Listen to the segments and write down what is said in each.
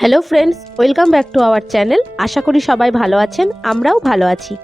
Hello friends, welcome back to our channel. আশা করি সবাই ভালো আছেন, আমরাও ভালো আছি।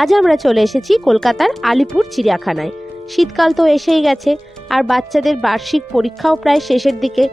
আজ আমরা চলে এসেছি কলকাতার আলিপুর চিড়িয়াখানায়। শীতকাল তো এসেই গেছে, আর বাচ্চাদের বার্ষিক পরীক্ষাও প্রায় শেষের দিকে।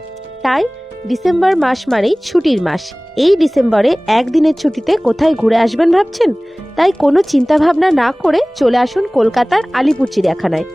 তাই ডিসেম্বর মাস মানেই ছুটির মাস। এই ডিসেম্বরে একদিনের ছুটিতে কোথায় ঘুরে আসবেন ভাবছেন? তাই কোনো চিন্তাভাবনা না করে চলে আসুন কলকাতার আলিপুর চিড়িয়াখানায়।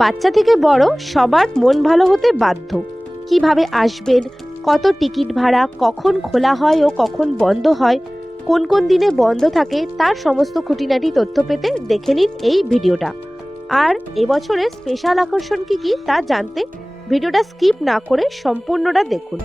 বাচ্চা থেকে বড় সবার মন ভালো হতে বাধ্য। কীভাবে আসবেন কত টিকিট ভাড়া, কখন খোলা হয় ও কখন বন্ধ হয়, কোন কোন দিনে বন্ধ থাকে, তার সমস্ত খুঁটিনাটি তথ্য পেতে দেখে নিন এই ভিডিওটা। আর এবছরের স্পেশাল আকর্ষণ কি কি তা জানতে ভিডিওটা স্কিপ না করে সম্পূর্ণটা দেখুন।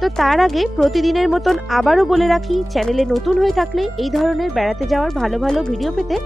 তো তার আগে প্রতিদিনের মতন আবারও বলে রাখি, চ্যানেলে নতুন হয়ে থাকলে এই ধরনের বেড়াতে যাওয়ার ভালো ভালো ভিডিও পেতে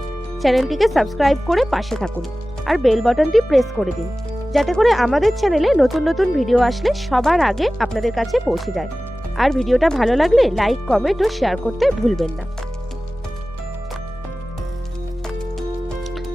চ্যানেলটিকে সাবস্ক্রাইব করে পাশে থাকুন। আর বেল বাটনটি প্রেস করে দিন। যাতে করে আমাদের চ্যানেলে নতুন নতুন ভিডিও আসলে সবার আগে আপনাদের কাছে পৌঁছে যায়। আর ভিডিওটা ভালো লাগলে লাইক, কমেন্ট ও শেয়ার করতে ভুলবেন না।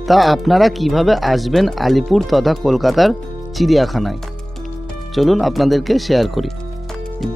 তা আপনারা কীভাবে আসবেন আলিপুর তথা কলকাতার চিড়িয়াখানায়? চলুন আপনাদেরকে শেয়ার করি।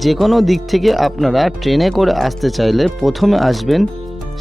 যে কোনো দিক থেকে আপনারা ট্রেনে করে আসতে চাইলে প্রথমে আসবেন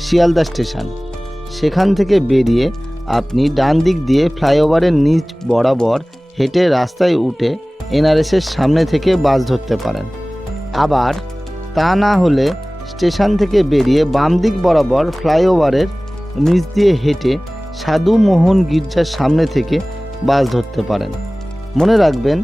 শিয়ালদা স্টেশন। সেখান থেকে বেরিয়ে আপনি ডান দিক দিয়ে ফ্লাইওভারের নিচ বরাবর হেঁটে রাস্তায় উঠে এনআরএসের সামনে থেকে বাস ধরতে পারেন। আবার তা না হলে স্টেশন থেকে বেরিয়ে বাম দিক বরাবর ফ্লাইওভারের নিচ দিয়ে হেঁটে সাধু মোহন গির্জার সামনে থেকে বাস ধরতে পারেন। মনে রাখবেন,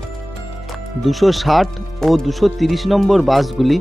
দুশো ষাট ও দুশো তিরিশ নম্বর বাসগুলি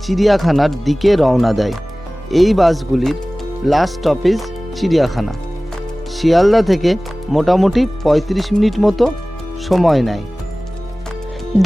চিড়িয়াখানার দিকে রওনা দেয়। এই বাসগুলির লাস্ট স্টপেজ চিড়িয়াখানা। শিয়ালদা থেকে মোটামুটি পঁয়ত্রিশ মিনিট মতো সময় নেয়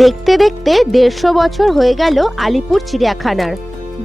দেখতে দেখতে দেড়শো বছর হয়ে গেল আলিপুর চিড়িয়াখানার।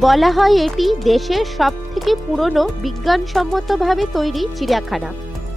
বলা হয় এটি দেশের সব থেকে পুরনো বিজ্ঞানসম্মতভাবে তৈরি চিড়িয়াখানা।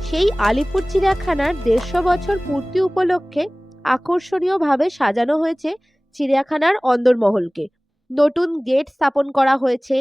সেই আলিপুর চিড়িয়াখানার দেড়শো বছর পূর্তি উপলক্ষে আকর্ষণীয়ভাবে সাজানো হয়েছে চিড়িয়াখানার অন্দরমহলকে। নতুন গেট স্থাপন করা হয়েছে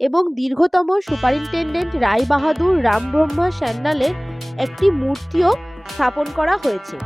এবং দীর্ঘতম সুপারিনটেন্ডেন্ট রায় বাহাদুর রামব্রহ্মা স্যান্নালের একটি মূর্তিও স্থাপন করা হয়েছে।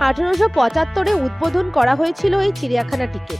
আঠারোশো পঁচাত্তরে উদ্বোধন করা হয়েছিল এই চিড়িয়াখানাটিকে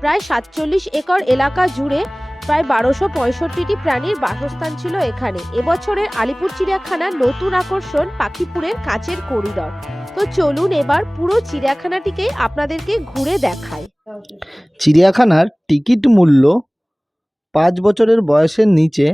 প্রায় সাতচল্লিশ একর এলাকা জুড়ে প্রায় বারোশো পঁয়ষট্টিটি প্রাণীর বাসস্থান ছিল এখানে। এবছরের আলিপুর চিড়িয়াখানার নতুন আকর্ষণ পাখিপুরের কাচের করিডর। তো চলুন এবার পুরো চিড়িয়াখানাটিকে আপনাদেরকে ঘুরে দেখায় চিড়িয়াখানার টিকিট মূল্য পাঁচ বছরের বয়সের নিচে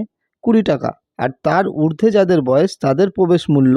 কুড়ি টাকা আর তার ঊর্ধ্বে যাদের বয়স তাদের প্রবেশ মূল্য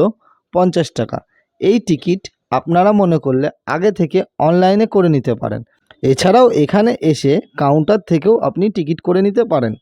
পঞ্চাশ টাকা। এই টিকিট আপনারা মনে করলে আগে থেকে অনলাইনে করে নিতে পারেন। এছাড়াও এখানে এসে কাউন্টার থেকেও আপনি টিকিট করে নিতে পারেন।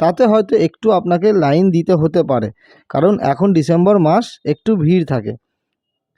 তাতে হয়তো একটু আপনাকে লাইন দিতে হতে পারে, কারণ এখন ডিসেম্বর মাস, একটু ভিড় থাকে।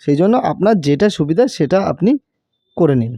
সেই জন্য আপনার যেটা সুবিধা সেটা আপনি করে নিন।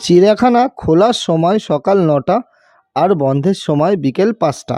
চিড়িয়াখানা খোলার সময় সকাল নটা আর বন্ধের সময় বিকেল পাঁচটা।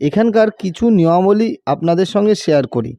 এখানকার কিছু নিয়মাবলী আপনাদের সঙ্গে শেয়ার করি।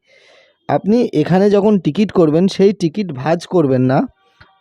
আপনি এখানে যখন টিকিট করবেন, সেই টিকিট ভাঁজ করবেন না।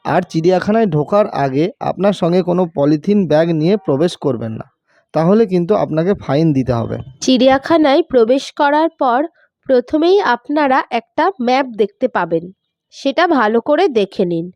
আর চিড়িয়াখানায় ঢোকার আগে আপনার সঙ্গে কোনো পলিথিন ব্যাগ নিয়ে প্রবেশ করবেন না। তাহলে কিন্তু আপনাকে ফাইন দিতে হবে। চিড়িয়াখানায় প্রবেশ করার পর প্রথমেই আপনারা একটা ম্যাপ দেখতে পাবেন। সেটা ভালো করে দেখে নিন।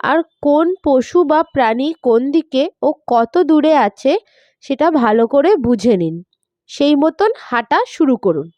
আর কোন পশু বা প্রাণী কোন দিকে ও কত দূরে আছে, সেটা ভালো করে বুঝে নিন। সেই মতন হাঁটা শুরু করুন।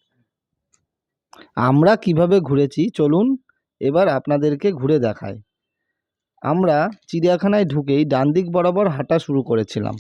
আমরা কীভাবে ঘুরেছি? চলুন এবার আপনাদেরকে ঘুরে দেখাই। আমরা চিড়িয়াখানায় ঢুকেই ডান দিক বরাবর হাঁটা শুরু করেছিলাম।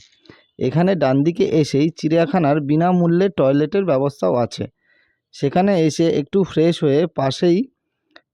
এখানে ডান দিকে এসেই চিড়িয়াখানার বিনামূল্যে টয়লেটের ব্যবস্থাও আছে। সেখানে এসে একটু ফ্রেশ হয়ে পাশেই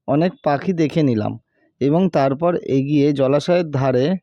অনেক পাখি দেখে নিলাম এবং তারপর এগিয়ে জলাশয়ের ধারে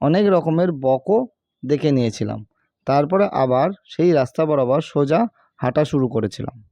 অনেক রকমের বকও দেখে নিয়েছিলাম। তারপরে আবার সেই রাস্তা বরাবর সোজা হাঁটা শুরু করেছিলাম।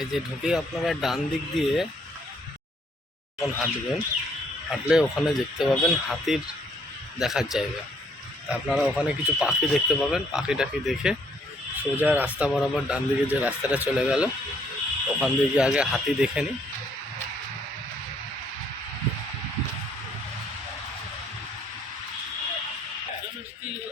এই যে ঢুকে আপনারা ডান দিক দিয়ে যখন হাঁটবেন, হাঁটলে ওখানে দেখতে পাবেন হাতির দেখার জায়গা। আপনারা ওখানে কিছু পাখি দেখতে পাবেন পাখি টাখি দেখে সোজা রাস্তা বরাবর ডান দিকে যে রাস্তাটা চলে গেল, ওখান দিকে আগে হাতি দেখে নিই।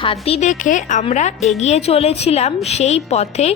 হাতি দেখে আমরা এগিয়ে চলেছিলাম সেই পথে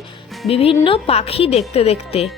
বিভিন্ন পাখি দেখতে দেখতে।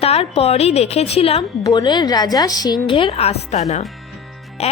তারপরই দেখেছিলাম বনের রাজা সিংহের আস্তানা।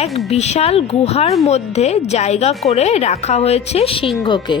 এক বিশাল গুহার মধ্যে জায়গা করে রাখা হয়েছে সিংহকে।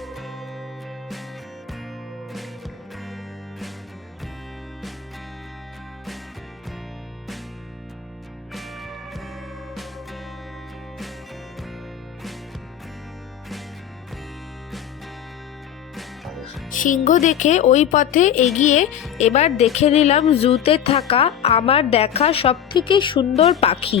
সিংহ দেখে ওই পথে এগিয়ে এবার দেখে নিলাম জুতে থাকা আমার দেখা সবথেকে সুন্দর পাখি,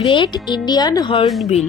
গ্রেট ইন্ডিয়ান হর্নবিল।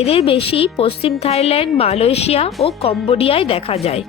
এদের বেশি পশ্চিম থাইল্যান্ড, মালয়েশিয়া ও কম্বোডিয়ায় দেখা যায়।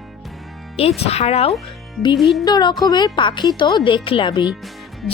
এছাড়াও বিভিন্ন রকমের পাখি তো দেখলামই,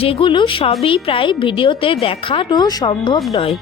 যেগুলো সবই প্রায় ভিডিওতে দেখানো সম্ভব নয়।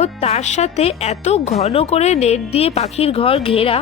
ও তার সাথে এত ঘন করে নেট দিয়ে পাখির ঘর ঘেরা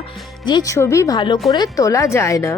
যে ছবি ভালো করে তোলা যায় না।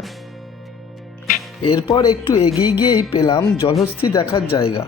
এরপর একটু এগিয়ে গিয়েই পেলাম জলহস্তি দেখার জায়গা।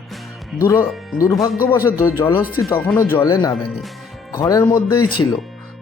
দুর, দুর্ভাগ্যবশত জলহস্তি তখনও জলে নামেনি, ঘরের মধ্যেই ছিল।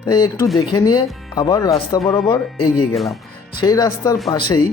তাই একটু দেখে নিয়ে আবার রাস্তা বরাবর এগিয়ে গেলাম। সেই রাস্তার পাশেই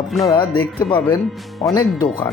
আপনারা দেখতে পাবেন অনেক দোকান,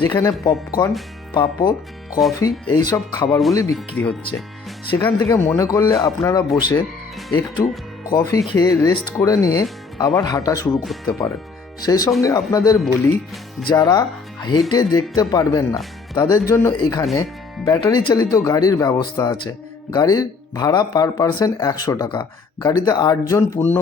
যেখানে পপকর্ন, পাঁপড়, কফি, এইসব খাবারগুলি বিক্রি হচ্ছে। সেখান থেকে মনে করলে আপনারা বসে একটু কফি খেয়ে রেস্ট করে নিয়ে আবার হাঁটা শুরু করতে পারেন। সেই সঙ্গে আপনাদের বলি, যারা হেঁটে দেখতে পারবেন না, তাদের জন্য এখানে ব্যাটারি চালিত গাড়ির ব্যবস্থা আছে। গাড়ির ভাড়া পার পার্সন একশো টাকা। গাড়িতে আটজন পূর্ণ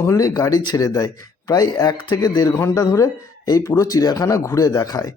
হলে গাড়ি ছেড়ে দেয়। প্রায় এক থেকে দেড় ঘণ্টা ধরে এই পুরো চিড়িয়াখানা ঘুরে দেখায়।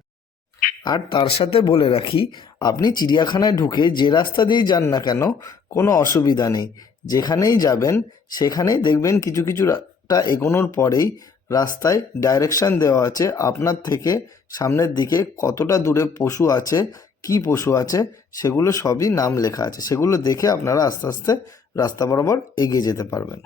আর তার সাথে বলে রাখি আপনি চিড়িয়াখানায় ঢুকে যে রাস্তা দিয়েই যান না কেন, কোনো অসুবিধা নেই। যেখানেই যাবেন, সেখানেই দেখবেন কিছু কিছুটা এগোনোর পরেই রাস্তায় ডাইরেকশন দেওয়া আছে আপনার থেকে। সামনের দিকে কতটা দূরে পশু আছে, কি পশু আছে, সেগুলো সবই নাম লেখা আছে। সেগুলো দেখে আপনারা আস্তে আস্তে রাস্তা বরাবর এগিয়ে যেতে পারবেন।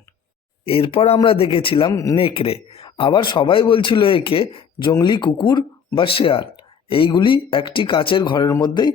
এরপর আমরা দেখেছিলাম নেকড়ে। আবার সবাই বলছিল একে জঙ্গলি কুকুর বা শেয়াল। এইগুলি একটি কাচের ঘরের মধ্যেই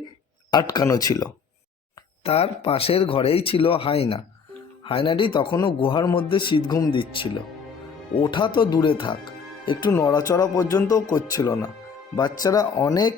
আটকানো ছিল। তার পাশের ঘরেই ছিল হায়না। হায়নাটি তখনও গুহার মধ্যে শীতঘুম দিচ্ছিল। ওঠা তো দূরে থাক, একটু নড়াচড়া পর্যন্তও করছিল না। বাচ্চারা অনেক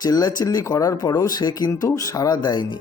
চিল্লাচিল্লি করার পরেও সে কিন্তু সাড়া দেয়নি।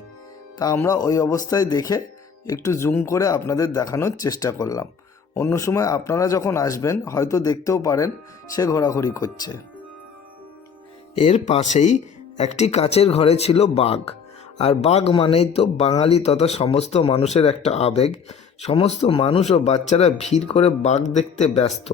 তা আমরা ওই অবস্থায় দেখে একটু জুম করে আপনাদের দেখানোর চেষ্টা করলাম। অন্য সময় আপনারা যখন আসবেন, হয়তো দেখতেও পারেন সে ঘোরাঘুরি করছে। এর পাশেই একটি কাচের ঘরে ছিল বাঘ, আর বাঘ মানেই তো বাঙালি তথা সমস্ত মানুষের একটা আবেগ। সমস্ত মানুষ ও বাচ্চারা ভিড় করে বাঘ দেখতে ব্যস্ত।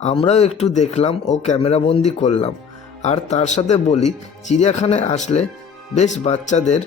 আমরাও একটু দেখলাম ও ক্যামেরাবন্দি করলাম। আর তার সাথে বলি, চিড়িয়াখানায় আসলে বেশ বাচ্চাদের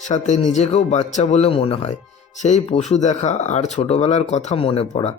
সাথে নিজেকেও বাচ্চা বলে মনে হয়। সেই পশু দেখা আর ছোটোবেলার কথা মনে পড়া।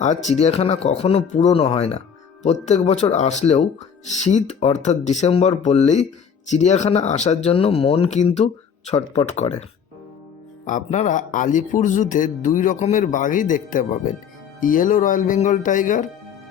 আর চিড়িয়াখানা কখনো পুরনো হয় না। প্রত্যেক বছর আসলেও শীত অর্থাৎ ডিসেম্বর পড়লেই চিড়িয়াখানা আসার জন্য মন কিন্তু ছটপট করে। আপনারা আলিপুর জুতে দুই রকমের বাঘই দেখতে পাবেন। ইয়েলো রয়্যাল বেঙ্গল টাইগার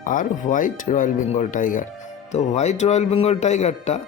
আর হোয়াইট রয়্যাল বেঙ্গল টাইগার তো হোয়াইট রয়্যাল বেঙ্গল টাইগারটা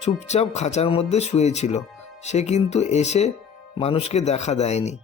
চুপচাপ খাঁচার মধ্যে শুয়েছিল। সে কিন্তু এসে মানুষকে দেখা দেয়নি।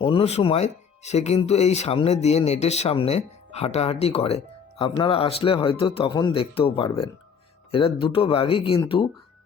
অন্য সময় সে কিন্তু এই সামনে দিয়ে নেটের সামনে হাঁটাহাঁটি করে। আপনারা আসলে হয়তো তখন দেখতেও পারবেন। এরা দুটো বাঘই কিন্তু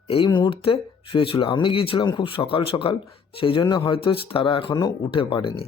এই মুহূর্তে শুয়েছিল। আমি গিয়েছিলাম খুব সকাল সকাল, সেই জন্য হয়তো তারা এখনও উঠে পারেনি।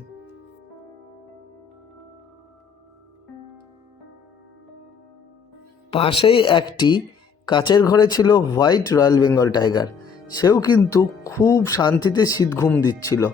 পাশেই একটি কাচের ঘরে ছিল হোয়াইট রয়্যাল বেঙ্গল টাইগার। সেও কিন্তু খুব শান্তিতে শীত ঘুম দিচ্ছিল।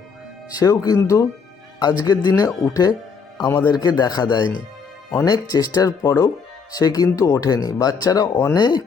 সেও কিন্তু আজকের দিনে উঠে আমাদেরকে দেখা দেয়নি। অনেক চেষ্টার পরেও সে কিন্তু ওঠেনি। বাচ্চারা অনেক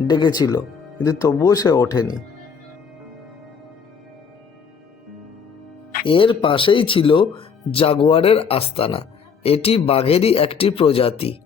ডেকেছিল। কিন্তু তবুও সে ওঠেনি। এর পাশেই ছিল জাগুয়ারের আস্তানা। এটি বাঘেরই একটি প্রজাতি।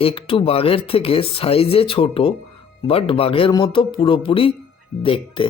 একটু বাঘের থেকে সাইজে ছোট, বাট বাঘের মতো পুরোপুরি দেখতে।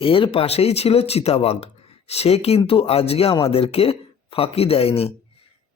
এর পাশেই ছিল চিতাবাঘ। সে কিন্তু আজকে আমাদেরকে ফাঁকি দেয়নি।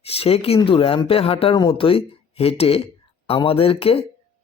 সে কিন্তু র্যাম্পে হাঁটার মতোই হেঁটে আমাদেরকে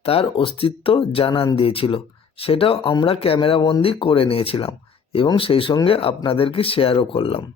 তার অস্তিত্ব জানান দিয়েছিল। সেটাও আমরা ক্যামেরাবন্দি করে নিয়েছিলাম এবং সেই সঙ্গে আপনাদেরকে শেয়ারও করলাম।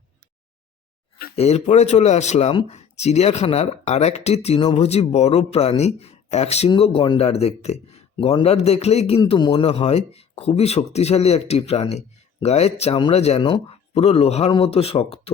এরপরে চলে আসলাম চিড়িয়াখানার আর একটি তৃণভোজী বড় প্রাণী একশৃঙ্গ গন্ডার দেখতে। গন্ডার দেখলেই কিন্তু মনে হয় খুবই শক্তিশালী একটি প্রাণী। গায়ের চামড়া যেন পুরো লোহার মতো শক্ত।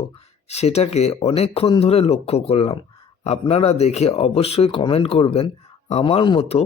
সেটাকে অনেকক্ষণ ধরে লক্ষ্য করলাম। আপনারা দেখে অবশ্যই কমেন্ট করবেন, আমার মতো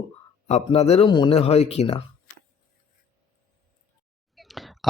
আপনাদেরও মনে হয় কি না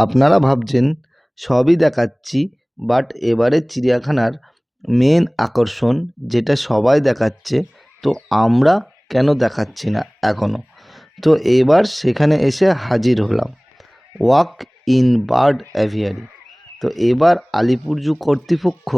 আপনারা ভাবছেন, সবই দেখাচ্ছি বাট এবারে চিড়িয়াখানার মেন আকর্ষণ যেটা সবাই দেখাচ্ছে, তো আমরা কেন দেখাচ্ছি না এখনও তো এবার সেখানে এসে হাজির হলাম। ওয়াক ইন বার্ড অ্যাভিয়ারি তো এবার আলিপুর জু কর্তৃপক্ষ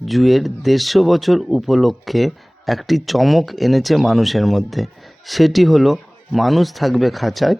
জুয়ের দেড়শো বছর উপলক্ষে একটি চমক এনেছে মানুষের মধ্যে। সেটি হলো, মানুষ থাকবে খাঁচায়,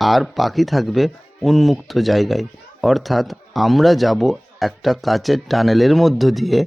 আর পাখি থাকবে উন্মুক্ত জায়গায়। অর্থাৎ আমরা যাব একটা কাচের টানেলের মধ্য দিয়ে,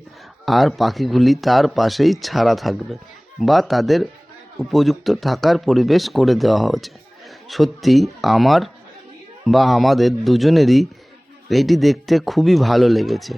আর পাখিগুলি তার পাশেই ছাড়া থাকবে বা তাদের উপযুক্ত থাকার পরিবেশ করে দেওয়া হয়েছে। সত্যি আমার বা আমাদের দুজনেরই এটি দেখতে খুবই ভালো লেগেছে।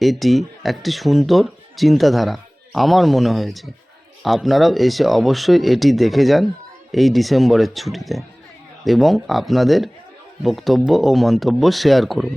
এটি একটি সুন্দর চিন্তাধারা, আমার মনে হয়েছে। আপনারাও এসে অবশ্যই এটি দেখে যান এই ডিসেম্বরের ছুটিতে এবং আপনাদের বক্তব্য ও মন্তব্য শেয়ার করুন।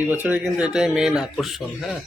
এই বছরে কিন্তু এটাই মেন আকর্ষণ হ্যাঁ?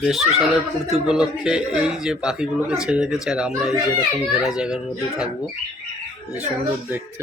দেড়শো সালের পূর্তি উপলক্ষে এই যে পাখিগুলোকে ছেড়ে রেখেছে আর আমরা এই যে এরকম ঘোরা জায়গার মধ্যে থাকব যে সুন্দর দেখতে।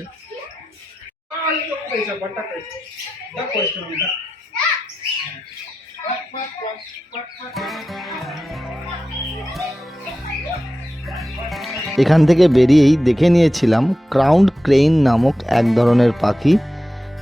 এখান থেকে বেরিয়েই দেখে নিয়েছিলাম ক্রাউন্ড ক্রেইন নামক এক ধরনের পাখি।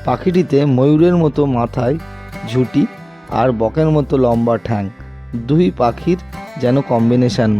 পাখিটিতে ময়ূরের মতো মাথায় ঝুঁটি আর বকের মতো লম্বা ঠ্যাং, দুই পাখির যেন কম্বিনেশন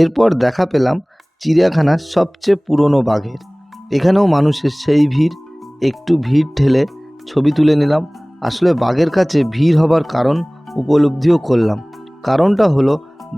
এরপর দেখা পেলাম চিড়িয়াখানার সবচেয়ে পুরনো বাঘের। এখানেও মানুষের সেই ভিড়, একটু ভিড় ঠেলে ছবি তুলে নিলাম। আসলে বাঘের কাছে ভিড় হবার কারণ উপলব্ধিও করলাম। কারণটা হলো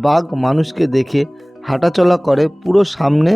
বাঘ মানুষকে দেখে হাঁটাচলা করে পুরো সামনে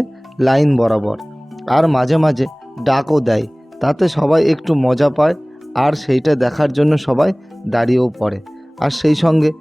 লাইন বরাবর, আর মাঝে মাঝে ডাকও দেয়। তাতে সবাই একটু মজা পায় আর সেইটা দেখার জন্য সবাই দাঁড়িয়েও পড়ে। আর সেই সঙ্গে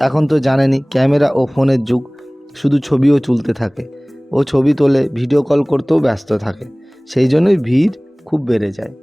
এখন তো জানেনি, ক্যামেরা ও ফোনের যুগ, শুধু ছবিও তুলতে থাকে। ও ছবি তোলে, ভিডিও কল করতেও ব্যস্ত থাকে। সেই জন্যই ভিড় খুব বেড়ে যায়।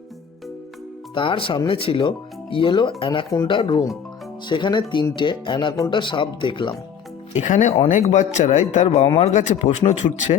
তার সামনে ছিল ইয়েলো অ্যানাকোন্ডা রুম। সেখানে তিনটে অ্যানাকোন্ডা সাপ দেখলাম। এখানে অনেক বাচ্চারাই তার বাবা মার কাছে প্রশ্ন ছুটছে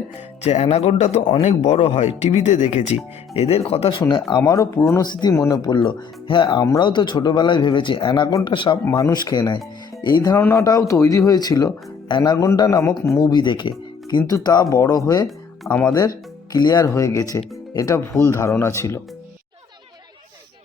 যে অ্যানাকোন্ডা তো অনেক বড় হয়, টিভিতে দেখেছি। এদের কথা শুনে আমারও পুরনো স্মৃতি মনে পড়ল। হ্যাঁ আমরাও তো ছোটোবেলায় ভেবেছি অ্যানাকোন্ডা সাপ মানুষ খেয়ে নেয়। এই ধারণাটাও তৈরি হয়েছিল অ্যানাকোন্ডা নামক মুভি দেখে। কিন্তু তা বড় হয়ে আমাদের ক্লিয়ার হয়ে গেছে। এটা ভুল ধারণা ছিল।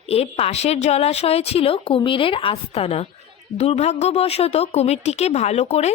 এর পাশের জলাশয়ে ছিল কুমিরের আস্তানা। দুর্ভাগ্যবশত কুমিরটিকে ভালো করে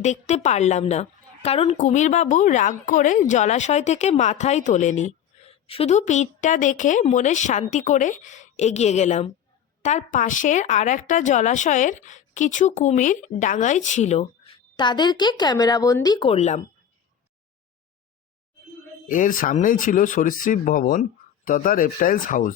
দেখতে পারলাম না। কারণ কুমিরবাবু রাগ করে জলাশয় থেকে মাথায় তোলেনি। শুধু পিঠটা দেখে মনের শান্তি করে এগিয়ে গেলাম। তার পাশে আর একটা জলাশয়ের কিছু কুমির ডাঙায় ছিল। তাদেরকে ক্যামেরাবন্দি করলাম। এর সামনেই ছিল সরীসৃপ ভবন তথা রেপটাইলস হাউস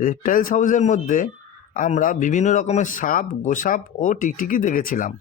রেপটাইলস হাউসের মধ্যে আমরা বিভিন্ন রকমের সাপ, গোসাপ ও টিকটিকি দেখেছিলাম।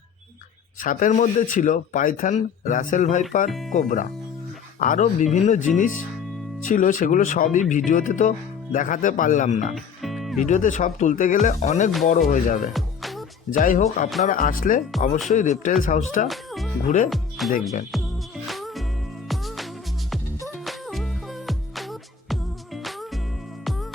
সাপের মধ্যে ছিল পাইথান, রাসেল ভাইপার, কোবরা। আরও বিভিন্ন জিনিস ছিল, সেগুলো সবই ভিডিওতে তো দেখাতে পারলাম না। ভিডিওতে সব তুলতে গেলে অনেক বড় হয়ে যাবে। যাই হোক, আপনারা আসলে অবশ্যই রেপটাইলস হাউসটা ঘুরে দেখবেন।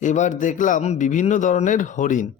এবার দেখলাম বিভিন্ন ধরনের হরিণ।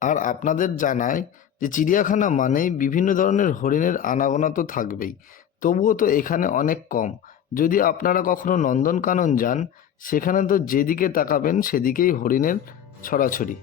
আর আপনাদের জানায় যে চিড়িয়াখানা মানেই বিভিন্ন ধরনের হরিণের আনাগোনা তো থাকবেই। তবুও তো এখানে অনেক কম। যদি আপনারা কখনো নন্দনকানন যান, সেখানে তো যেদিকে তাকাবেন, সেদিকেই হরিণের ছড়াছড়ি।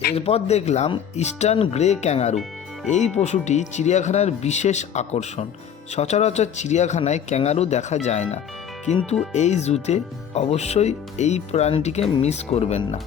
এরপর দেখলাম ইস্টার্ন গ্রে ক্যাঙ্গারু। এই পশুটি চিড়িয়াখানার বিশেষ আকর্ষণ। সচরাচর চিড়িয়াখানায় ক্যাঙ্গারু দেখা যায় না। কিন্তু এই জুতে অবশ্যই এই প্রাণীটিকে মিস করবেন না।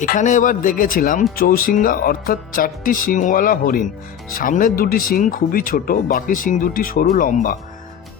এখানে এবার দেখেছিলাম চৌসিঙ্গা অর্থাৎ চারটি শিংওয়ালা হরিণ। সামনের দুটি শিং খুবই ছোট, বাকি শিং দুটি সরু লম্বা।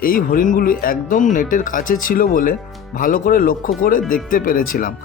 এই হরিণগুলি একদম নেটের কাছে ছিল বলে ভালো করে লক্ষ্য করে দেখতে পেরেছিলাম।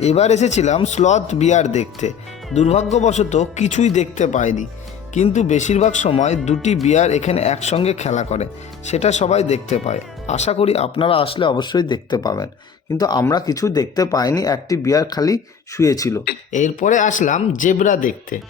এবার এসেছিলাম স্লথ বিয়ার দেখতে। দুর্ভাগ্যবশত কিছুই দেখতে পাইনি। কিন্তু বেশিরভাগ সময় দুটি বিয়ার এখানে একসঙ্গে খেলা করে, সেটা সবাই দেখতে পায়। আশা করি আপনারা আসলে অবশ্যই দেখতে পাবেন। কিন্তু আমরা কিছু দেখতে পাইনি, একটি বিয়ার খালি শুয়েছিল। এরপরে আসলাম জেব্রা দেখতে।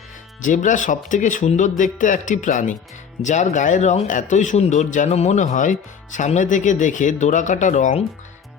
জেব্রা সব থেকে সুন্দর দেখতে একটি প্রাণী, যার গায়ের রং এতই সুন্দর যেন মনে হয় সামনে থেকে দেখে দোরাকাটা রং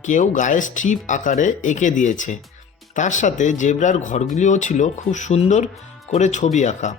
কেউ গায়ে স্ট্রিপ আকারে এঁকে দিয়েছে। তার সাথে জেব্রার ঘরগুলিও ছিল খুব সুন্দর করে ছবি আঁকা।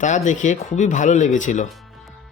তা দেখে খুবই ভালো লেগেছিল।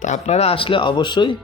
তা আপনারা আসলে অবশ্যই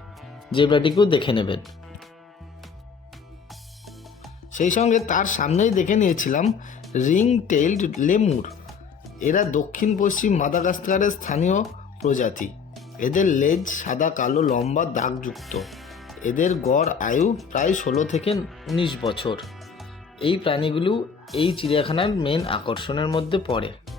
জেব্রাটিকেও দেখে নেবেন। সেই সঙ্গে তার সামনেই দেখে নিয়েছিলাম রিং টেইলড লেমুর। এরা দক্ষিণ পশ্চিম মাদাগাস্কারের স্থানীয় প্রজাতি। এদের লেজ সাদা, কালো, লম্বা, দাগযুক্ত। এদের গড় আয়ু প্রায় ষোলো থেকে উনিশ বছর। এই প্রাণীগুলো এই চিড়িয়াখানার মেন আকর্ষণের মধ্যে পড়ে।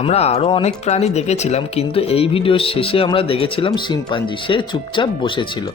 আমরা আরও অনেক প্রাণী দেখেছিলাম, কিন্তু এই ভিডিওর শেষে আমরা দেখেছিলাম শিম্পাঞ্জি। সে চুপচাপ বসেছিল।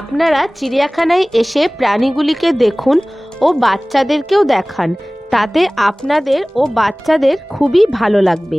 আপনারা চিড়িয়াখানায় এসে প্রাণীগুলিকে দেখুন ও বাচ্চাদেরকেও দেখান। তাতে আপনাদের ও বাচ্চাদের খুবই ভালো লাগবে।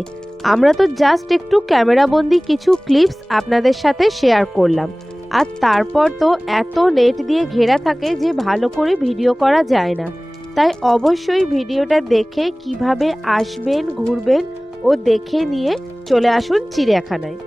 আমরা তো জাস্ট একটু ক্যামেরাবন্দি কিছু ক্লিপস আপনাদের সাথে শেয়ার করলাম। আর তারপর তো এত নেট দিয়ে ঘেরা থাকে যে ভালো করে ভিডিও করা যায় না। তাই অবশ্যই ভিডিওটা দেখে কীভাবে আসবেন, ঘুরবেন ও দেখে নিয়ে চলে আসুন চিড়িয়াখানায়।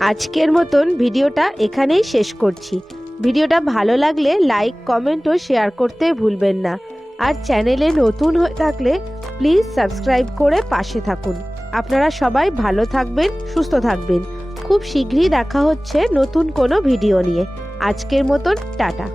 আজকের মতন ভিডিওটা এখানেই শেষ করছি। ভিডিওটা ভালো লাগলে লাইক, কমেন্ট ও শেয়ার করতে ভুলবেন না। আর চ্যানেলে নতুন হয়ে থাকলে প্লিজ সাবস্ক্রাইব করে পাশে থাকুন। আপনারা সবাই ভালো থাকবেন, সুস্থ থাকবেন। খুব শীঘ্রই দেখা হচ্ছে নতুন কোনো ভিডিও নিয়ে। আজকের মতন টাটা।